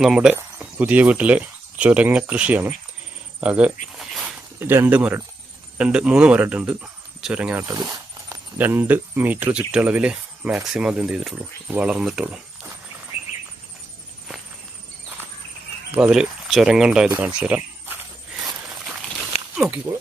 നമ്മുടെ പുതിയ വീട്ടിലെ ചുരങ്ങ കൃഷിയാണ്. ആകെ രണ്ട് മുര രണ്ട് മൂന്ന് മുരടുണ്ട് ചുരങ്ങ നട്ടത് രണ്ട് മീറ്റർ ചുറ്റളവിൽ മാക്സിമം അത് എന്ത് ചെയ്തിട്ടുള്ളൂ? വളർന്നിട്ടുള്ളൂ. അപ്പോൾ അതിൽ ചുരങ്ങ ഉണ്ടായത് കാണിച്ചു തരാം. നോക്കിക്കോളൂ.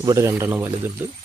ഇവിടെ രണ്ടെണ്ണം വലുതുണ്ട്.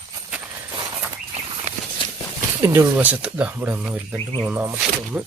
ഇതിന്റെ ഉൾവശത്ത് ഇതാ ഇവിടെ ഒന്ന് വരുന്നുണ്ട്. മൂന്നാമത്തതൊന്ന്.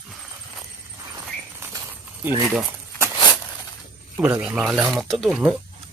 ഇതാ ഇവിടെ ദാ നാലാമത്തത് ഒന്ന്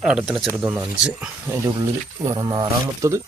അടുത്തിന് ചെറുതൊന്ന് അഞ്ച്. അതിന്റെ ഉള്ളിൽ വേറെ ആറാമത്തത്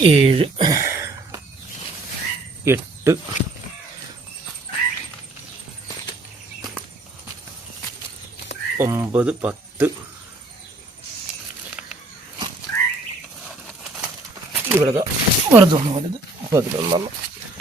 ഏഴ്. എട്ട്. ഒമ്പത് പത്ത്. ഇവിടെ ദാ വെറുതെ ഒന്ന് വലുത് പതിനൊന്നെണ്ണം.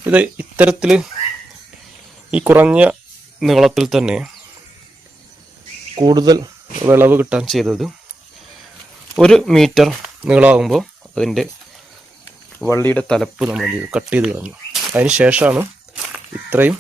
ഇത് ഇത്തരത്തിൽ ഈ കുറഞ്ഞ നീളത്തിൽ തന്നെ കൂടുതൽ വിളവ് കിട്ടാൻ ചെയ്തത് ഒരു മീറ്റർ നീളമാകുമ്പോൾ അതിന്റെ വള്ളിയുടെ തലപ്പ് നമ്മൾ കട്ട് ചെയ്ത് കളഞ്ഞു. അതിന് ശേഷമാണ് ഇത്രയും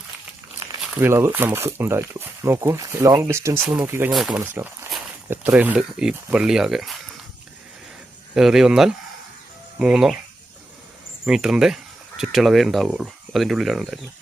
വിളവ് നമുക്ക് ഉണ്ടായിട്ടുള്ളത്. നോക്കൂ ലോങ് ഡിസ്റ്റൻസിൽ നോക്കിക്കഴിഞ്ഞാൽ നമുക്ക് മനസ്സിലാവും എത്രയുണ്ട് ഈ വള്ളിയാകെ ഏറി വന്നാൽ മൂന്നോ മീറ്ററിന്റെ ചുറ്റളവേ ഉണ്ടാവുകയുള്ളൂ. അതിന്റെ ഉള്ളിലാണ് ഉണ്ടായിരുന്നത്.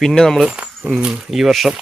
പിന്നെ നമ്മൾ ഈ വർഷം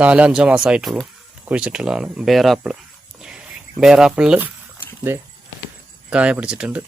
നാലോ അഞ്ചോ മാസമായിട്ടുള്ളൂ കുഴിച്ചിട്ടുള്ളതാണ്. ബേറാപ്പിൾ ബേറാപ്പിളിൽ ഇത് കായ പിടിച്ചിട്ടുണ്ട്.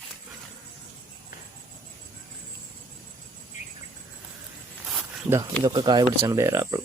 ഇതാ ഇതൊക്കെ കായ പിടിച്ചാണ് ബേറാപ്പിൾ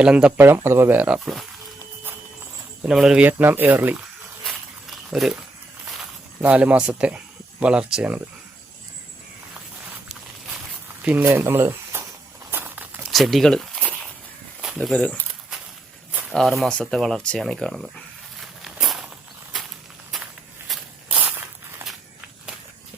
ഇലന്തപ്പഴം അഥവാ ബേറാപ്പിൾ പിന്നെ നമ്മളൊരു വിയറ്റ്നാം ഏർലി ഒരു നാല് മാസത്തെ വളർച്ചയാണത്. പിന്നെ നമ്മൾ ചെടികൾ ഇതൊക്കെ ഒരു ആറ് മാസത്തെ വളർച്ചയാണ് ഈ കാണുന്നത്.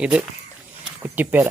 ഇത് കുറ്റിപ്പേര.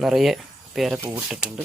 നിറയെ പേര പൂവിട്ടിട്ടുണ്ട്.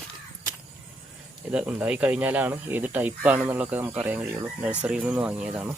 ഇത് ഉണ്ടായി കഴിഞ്ഞാലാണ് ഏത് ടൈപ്പാണെന്നുള്ളതൊക്കെ നമുക്ക് അറിയാൻ കഴിയുള്ളൂ. നഴ്സറിയിൽ നിന്ന് വാങ്ങിയതാണ്.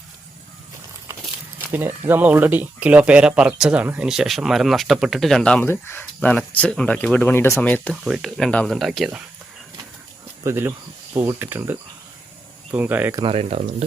പിന്നെ ഇത് നമ്മൾ ഓൾറെഡി കിലോ പേര പറിച്ചതാണ്. അതിന് ശേഷം മരം നഷ്ടപ്പെട്ടിട്ട് രണ്ടാമത് നനച്ച് ഉണ്ടാക്കി. വീട് പണിയുടെ സമയത്ത് പോയിട്ട് രണ്ടാമത് ഉണ്ടാക്കിയതാണ്. അപ്പോൾ ഇതിലും പൂവിട്ടിട്ടുണ്ട്. പൂവും കായൊക്കെ നിറയെ ഉണ്ടാകുന്നുണ്ട്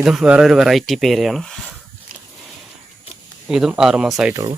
ഇതും വേറൊരു വെറൈറ്റി പേരയാണ്. ഇതും ആറുമാസമായിട്ടുള്ളൂ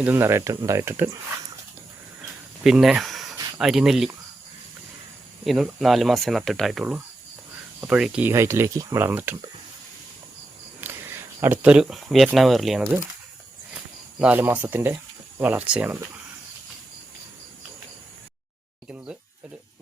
ഇതും നിറയിട്ട് ഉണ്ടായിട്ടിട്ട് പിന്നെ അരിനെല്ലി. ഇതും നാല് മാസം നട്ടിട്ടായിട്ടുള്ളൂ. അപ്പോഴേക്ക് ഈ ഹൈറ്റിലേക്ക് വളർന്നിട്ടുണ്ട്. അടുത്തൊരു വിയറ്റ്നാം വേർലിയാണത് നാല് മാസത്തിന്റെ വളർച്ചയാണത്.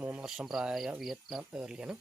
മൂന്ന് വർഷം പ്രായമായ വിയറ്റ്നാം ഏർലിയാണ്.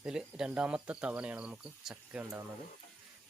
ഇതിൽ രണ്ടാമത്തെ തവണയാണ് നമുക്ക് ചക്ക ഉണ്ടാകുന്നത്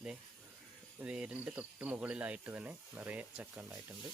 ഇതേ വേരിന്റെ തൊട്ട് മുകളിലായിട്ട് തന്നെ നിറയെ ചക്ക ഉണ്ടായിട്ടുണ്ട്.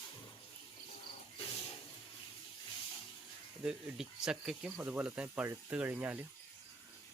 ഇത് ഇടിച്ചക്കയ്ക്കും അതുപോലെ തന്നെ പഴുത്ത് കഴിഞ്ഞാൽ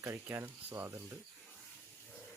കഴിക്കാനും സ്വാദുണ്ട്.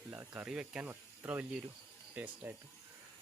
അല്ല കറി വെക്കാൻ അത്ര വലിയൊരു ടേസ്റ്റായിട്ട്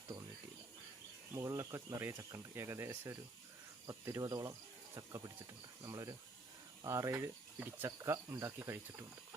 തോന്നിയിട്ടില്ല. മുകളിലൊക്കെ നിറയെ ചക്ക ഉണ്ട് ഏകദേശം ഒരു പത്തിരുപതോളം ചക്ക പിടിച്ചിട്ടുണ്ട്. നമ്മളൊരു ആറേഴ് പിടിച്ചക്ക ഉണ്ടാക്കി കഴിച്ചിട്ടുണ്ട്.